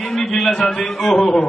नहीं खेलना चाहते? ओहो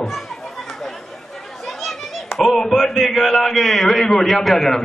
ओ बर्थडे गर्ल आ गए वेरी गुड यहाँ पे आ जाना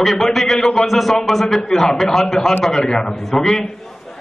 ओके बर्थडे गर्ल को कौन सा सॉन्ग पसंद है? हाँ हाथ हाथ पकड़ के आना ओके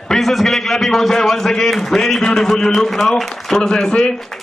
प्रिंसेस के लिए क्लैपिंग हो जाए once again very beautiful you look now थोड़ा सा ऐसे।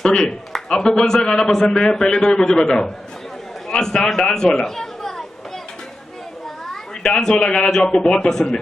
ओके आपको कौन सा गाना पसंद है? पहले तो ये मुझे बताओ। फास्ट था डांस वाला। कोई डांस वाला गाना जो आपको बहुत पसंद है?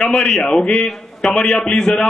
कमरिया ओके कमरिया प्लीज़ जरा।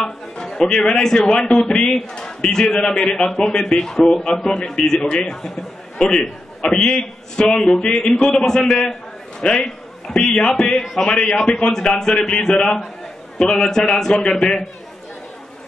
ओके व्हेन आई से वन टू थ्री डीजे जरा मेरे आँखों में देखो, आँखों में डीजे ओके ओके अब ये सॉन्ग ओके इनको तो पसंद है राइट अभी यहाँ पे, हमारे यहाँ पे कौन से डांसर है प्लीज़ जरा? थोड़ा सा अच्छा डांस कौन करते हैं?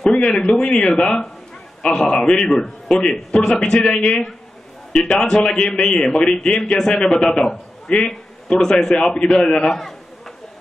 कोई नहीं कोई नहीं करता। हाँ वेरी गुड ओके थोड़ा सा पीछे जाएँगे। ये डांस वाला गेम नहीं है, मगर ये गेम कैसा है मैं बताता हूँ ओके थोड़ा सा ऐसे आप इधर आ जाना।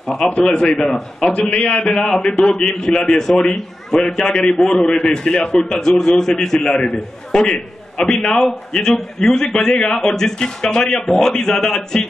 आप थोड़ा सही ना अब जब नहीं आए थे ना हमने दो गेम खिला दिए सॉरी क्या करिए बोर हो रहे थे इसके लिए। आपको इतना ज़ोर ज़ोर से भी चिल्ला रहे थे। ओके अभी नाव ये जो म्यूज़िक बजेगा और जिसकी कमरिया बहुत ही ज़्यादा अच्छी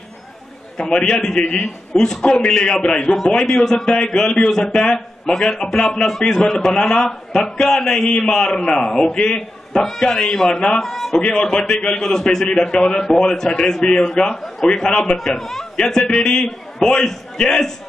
कमरिया दिखेगी उसको मिलेगा प्राइज वो बॉय भी हो सकता है गर्ल भी हो सकता है मगर अपना अपना स्पेस बन, बनाना धक्का नहीं मारना ओके धक्का नहीं मारना ओके और बर्थडे गर्ल को तो स्पेशली धक्का होता है बहुत अच्छा ड्रेस भी है उनका। ओके खराब मत कर get set ready boys yes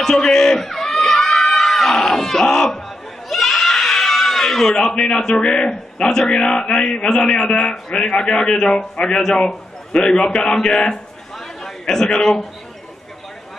नाचोगे? साहब वेरी गुड आप नहीं नाचोगे? नाचोगे ना? नहीं, मज़ा नहीं आता। है आगे आगे जाओ आगे जाओ। वेरी गुड आपका नाम क्या है? ऐसा करो।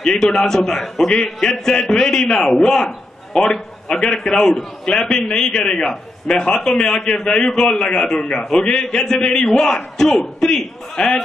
यही तो डांस होता है। ओके गेट सेट रेडी ना वन और अगर क्राउड क्लैपिंग नहीं करेगा, मैं हाथों में आके फेविकॉल लगा दूँगा। Okay get set ready one two three and